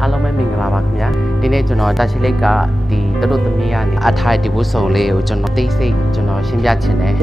အားလုံးပဲမင်္ဂလာပါခင်ဗျာဒီနေ့ကျွန်တော်တာရှိလိတ်ကဒီတတို့သမီးကနေအထိုင်ဒီဝတ်စုံလေးကိုကျွန်တော်သိစိတ်ကျွန်တော်ရှင်းပြချင်တယ်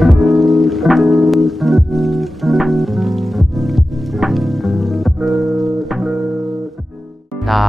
ဒါ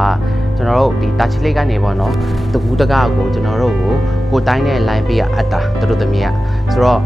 ကျွန်တော်တို့ဒီတာချီလိတ်ကနေပေါ့နော်တကူတကားကိုကျွန်တော်တို့ကိုကိုတိုင်းနဲ့ line ပေးရအပ်တာတို့သမီးကဆိုတော့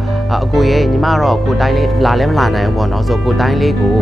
အကိုရဲ့ညီမတော့ကိုတိုင်းလေးလာလဲမလာနိုင်ဘူးပေါ့နော်ဆိုတော့ကိုတိုင်းလေးကို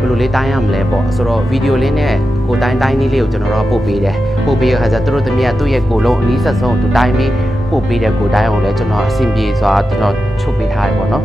ဘယ်လိုလေးတိုင်းရမလဲပေါ့ဆိုတော့ဗီဒီယိုလေးနဲ့ကိုတိုင်းတိုင်းလေးလေးကိုကျွန်တော်တို့ပို့ပေးတယ်ပို့ပေးရခါကျတို့သမီးကသူ့ရဲ့ကိုလုံးအနည်းဆက်ဆုံးသူတိုင်းပြီးပို့ပေးတဲ့ကိုတိုင်းအောင်လဲကျွန်တော်အဆင်ပြေစွာကျွန်တော်ချုပ်ပေးထားတယ်ပေါ့နော်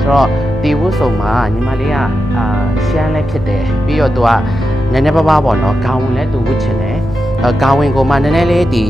ဆိုတော့ဒီဝတ်စုံမှာညီမလေးကအာရှမ်းလည်းဖြစ်တယ်ပြီးတော့သူကနည်းနည်းပါးပါးပေါ့နော်ခေါင်းဝင်လည်းသူဝတ်ချင်တယ် ခေါင်းဝင်ကိုမှနည်းနည်းလေးဒီ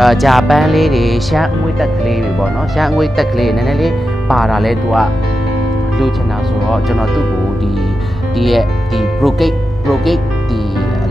အာဂျပန်လေးတွေရှမ်းအငွေ့တက်ကလေးတွေပေါ့နော်ရှမ်းအငွေ့တက်ကလေးနည်းနည်းလေးပါတာလဲသူကလူချင်တာဆိုတော့ကျွန်တော်သူ့ကိုဒီဒီရဲ့ဒီ brocade brocade ဒီ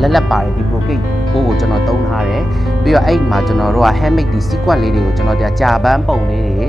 လက်လက်ပါတယ်ဒီ brocade ဘိုးကိုကျွန်တော်သုံးထားတယ်ပြီးတော့အဲ့မှာကျွန်တော်တို့က handmade ဒီ sequence လေးတွေကိုကျွန်တော်တို့ကြာပန်းပုံလေးတွေ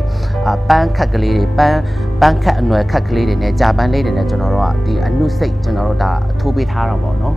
အာပန်းခက်ကလေးတွေပန်းပန်းခက်အနွယ်ခက်ကလေးတွေနဲ့ကြာပန်းလေးတွေနဲ့ကျွန်တော်တို့ကဒီအနုစိတ်ကျွန်တော်တို့ဒါထိုးပေးထားတာပေါ့နော်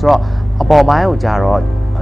ဆိုတော့အပေါ်ပိုင်းကိုကြတော့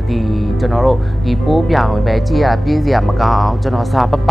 ဒီကျွန်တော်တို့ဒီပိုးပြောင်ပဲကြည့်ရပြင်းစရာမကောင်းအောင်ကျွန်တော်စာပပ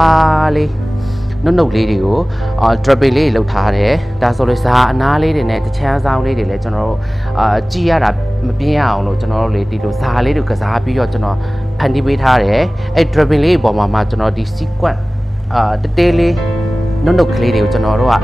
လေးနုတ်နုတ်လေးတွေကိုအာ drapé လေးလှုပ်ထားတယ်ဒါဆိုလို့စာအနားလေးတွေနဲ့တချမ်းဆောင်လေးတွေလည်းကျွန်တော်တို့အာကြည့်ရတာမပြင်းအောင်လို့ကျွန်တော်တို့လေဒီလိုစာလေးတွေကစားပြီးတော့ကျွန်တော်ဖန်တီးပေးထားတယ်အဲ့ drapé လေးပေါ်မှာမှကျွန်တော်ဒီ sequence အာတတဲလေးနုတ်နုတ်ကလေးတွေကိုကျွန်တော်တို့က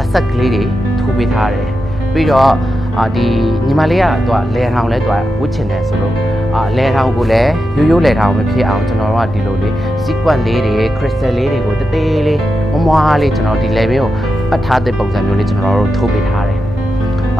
အဆက်ကလေးတွေထိုးပေးထားတယ်ပြီးတော့ အာဒီညီမလေးကသူကလဲထောင်လဲသူကဝစ်ချင်တယ်ဆိုလို့အာလဲထောင်ကိုလည်းရိုးရိုးလဲထောင်မဖြစ်အောင်ကျွန်တော်တို့ကဒီလိုလေး sequence လေးတွေ crystal လေးတွေကိုတသေးလေးမမွားလေးကျွန်တော်ဒီ level ကိုပတ်ထားတဲ့ပုံစံမျိုးလေးကျွန်တော်တို့ထိုးပေးထားတယ်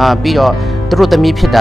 အာပြီးတော့သူတို့သမီးဖြစ်တာ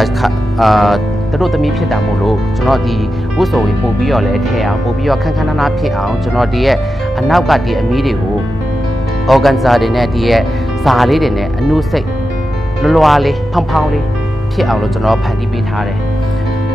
အာသူတို့သမီးဖြစ်တာမို့လို့ကျွန်တော်ဒီဝတ်စုံဝင်ပို့ပြီးတော့လည်းထည့်အောင်ပို့ပြီးတော့ခန်းခန်းနာနာဖြစ်အောင်ကျွန်တော်ဒီရဲ့အနောက်ကဒီအမီးတွေကို organza တွေနဲ့ဒီရဲ့ဇာလေးတွေနဲ့အနုစိတ် လွလွားလေးဖောင်းဖောင်းလေးဖြစ်အောင်လို့ကျွန်တော်ဖန်တီးပေးထားတယ်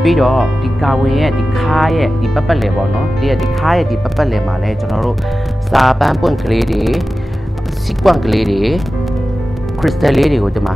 ပြီးတော့ဒီကာဝင်ရဲ့ဒီခါးရဲ့ဒီပတ်ပတ်လည်ပေါ့နော်ဒီရဲ့ဒီခါးရဲ့ဒီပတ်ပတ်လည်မှာလဲကျွန်တော်တို့စာပန်းပွင့်ကလေးတွေ sequence ကလေးတွေ crystal လေးတွေကိုဒီမှာ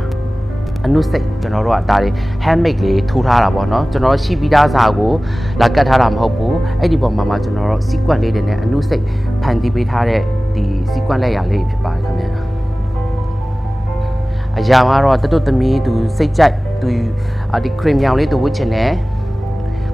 အနုစိတ်ကျွန်တော်တို့ကဒါတွေ handmade လေးထိုးထားတာပေါ့နော်ကျွန်တော်ရှိပြီးသားစာကိုလာကတ်ထားတာမဟုတ်ဘူးအဲ့ဒီပုံမှာမှကျွန်တော်တို့ sequence လေးတွေနဲ့အနုစိတ်ဖန်တီးပေးထားတဲ့ဒီ sequence လက်ရာလေးဖြစ်ပါတယ်ခင်ဗျာ အရာကတော့တတုသမီးသူစိတ်ကြိုက်သူဒီခရင်မြောင်လေးသူဝတ်ချင်တယ်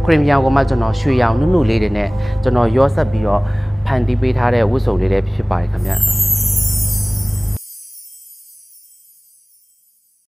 ခရင်မြောင်ကမှကျွန်တော်ရွှေရောင်နုနုလေးတွေနဲ့ကျွန်တော်ရောဆက်ပြီးတော့ဖန်တီးပေးထားတဲ့ဝတ်စုံလေးတွေဖြစ်ပါတယ်ခင်ဗျာ